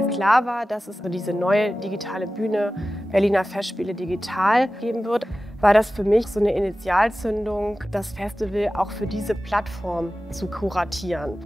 klar war, dass es diese neue digitale Bühne Berliner Festspiele digital geben wird, war das für mich so eine Initialzündung, das Festival auch für diese Plattform zu kuratieren.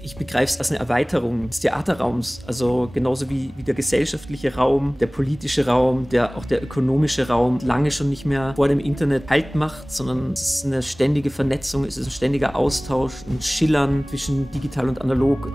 Ich begreife es als eine Erweiterung des Theaterraums, also genauso wie, wie der gesellschaftliche Raum, der politische Raum, der, auch der ökonomische Raum lange schon nicht mehr vor dem Internet Halt macht, sondern es ist eine ständige Vernetzung, es ist ein ständiger Austausch, ein Schillern zwischen digital und analog.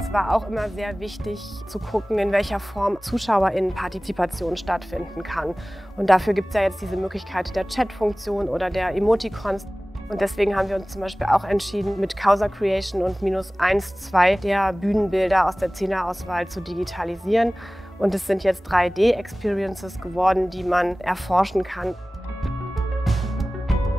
Es war auch immer sehr wichtig zu gucken, in welcher Form ZuschauerInnen-Partizipation stattfinden kann. Und dafür gibt es ja jetzt diese Möglichkeit der Chat-Funktion oder der Emoticons. Und deswegen haben wir uns zum Beispiel auch entschieden, mit Causa Creation und minus 1, 2 der Bühnenbilder aus der Zehnerauswahl zu digitalisieren. Und es sind jetzt 3D-Experiences geworden, die man erforschen kann.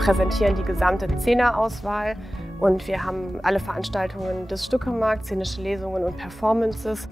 Präsentieren die gesamte Zehnerauswahl und wir haben alle Veranstaltungen des Stückemarkt, szenische Lesungen und Performances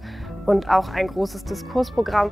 und auch ein großes Diskursprogramm.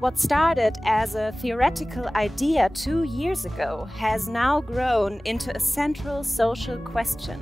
What started as a theoretical idea two years ago has now grown into a central social question.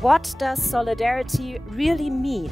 What does solidarity really mean?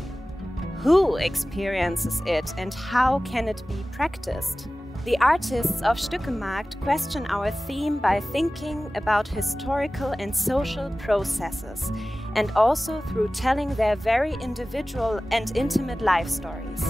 Who experiences it and how can it be practiced? The artists of Stückemarkt question our theme by thinking about historical and social processes and also through telling their very individual and intimate life stories.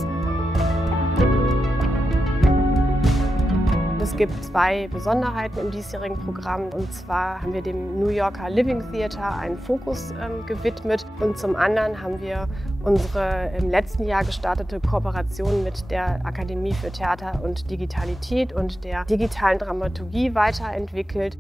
Es gibt zwei Besonderheiten im diesjährigen Programm. Und zwar haben wir dem New Yorker Living Theater einen Fokus ähm, gewidmet. Und zum anderen haben wir unsere im letzten Jahr gestartete Kooperation mit der Akademie für Theater und Digitalität und der digitalen Dramaturgie weiterentwickelt.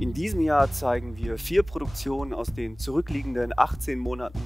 In diesem Jahr zeigen wir vier Produktionen aus den zurückliegenden 18 Monaten,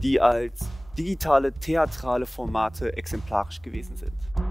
die als digitale theatrale Formate exemplarisch gewesen sind.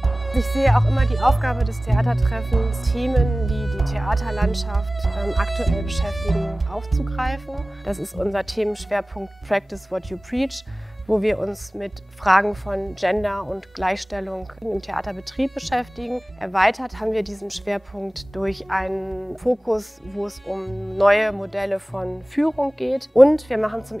Ich sehe auch immer die Aufgabe des Theatertreffens, Themen, die die Theaterlandschaft ähm, aktuell beschäftigen, aufzugreifen. Das ist unser Themenschwerpunkt Practice What You Preach wo wir uns mit Fragen von Gender und Gleichstellung im Theaterbetrieb beschäftigen. Erweitert haben wir diesen Schwerpunkt durch einen Fokus, wo es um neue Modelle von Führung geht. Und wir machen zum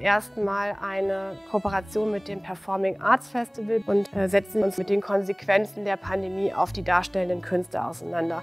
ersten Mal eine Kooperation mit dem Performing Arts Festival und äh, setzen uns mit den Konsequenzen der Pandemie auf die darstellenden Künste auseinander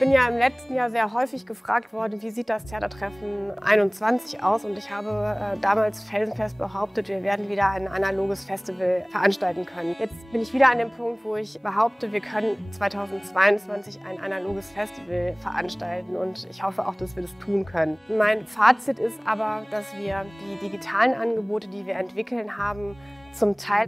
bin ja im letzten Jahr sehr häufig gefragt worden, wie sieht das Theatertreffen 21 aus? Und ich habe äh, damals felsenfest behauptet, wir werden wieder ein analoges Festival veranstalten können. Jetzt bin ich wieder an dem Punkt, wo ich behaupte, wir können 2022 ein analoges Festival veranstalten und ich hoffe auch, dass wir das tun können. Mein Fazit ist aber, dass wir die digitalen Angebote, die wir entwickeln haben, zum Teil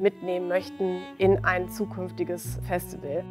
mitnehmen möchten in ein zukünftiges Festival.